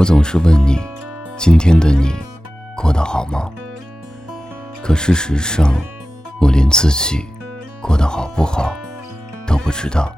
我总是问你，今天的你过得好吗？可事实上，我连自己过得好不好都不知道。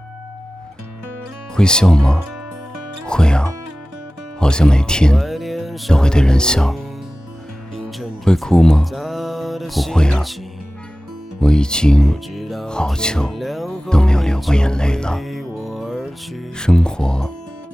会笑吗？会啊，好像每天都会对人笑。会哭吗？不会啊，我已经好久都没有流过眼泪了。生活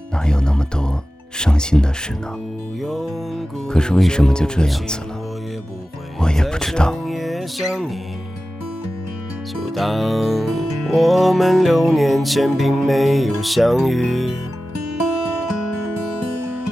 哪有那么多伤心的事呢？可是为什么就这样子了？我也不知道。就当我们六年前并没有相遇。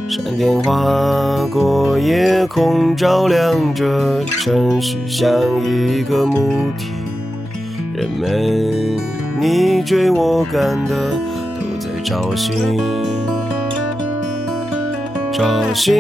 闪电划过夜空，照亮着城市，像一个母体。人们你追我赶的都在找寻，找寻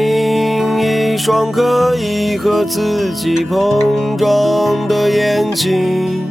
一双可以和自己碰撞的眼睛。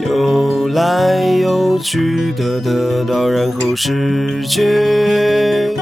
游来游去的得到，然后失去。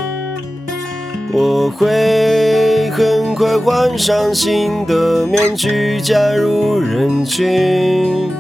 我会很快换上新的面具，加入人群，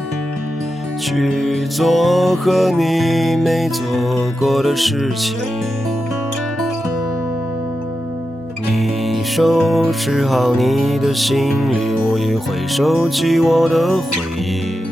去做和你没做过的事情。收拾好你的行李，我也会收起我的回忆。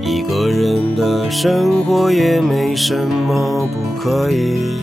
一个人的生活也没什么不可以。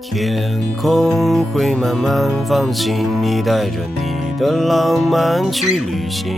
天空会慢慢放晴，你带着你的浪漫去旅行。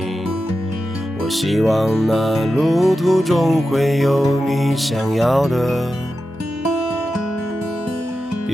我希望那路途中会有你想要的。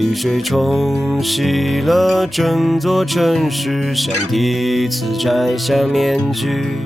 雨水冲洗了整座城市，像第一次摘下面具。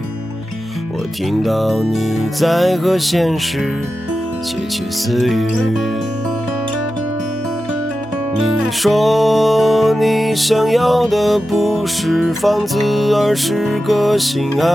我听到你在和现实窃窃私语。你说你想要的不是房子，而是个心安。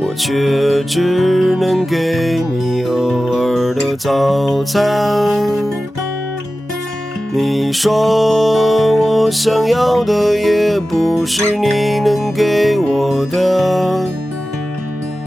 我却只能给你偶尔的早餐。你说我想要的也不是你能给我的。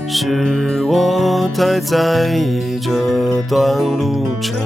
是我太在意这段路程。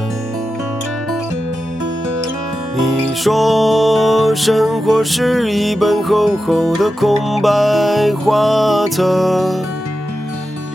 你说生活是一本厚厚的空白画册，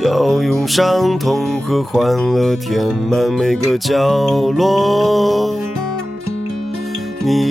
要用伤痛和欢乐填满每个角落。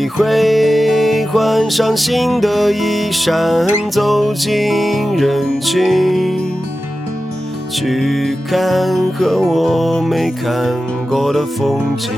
会换上新的衣衫，走进人群。去看和我没看过的风景。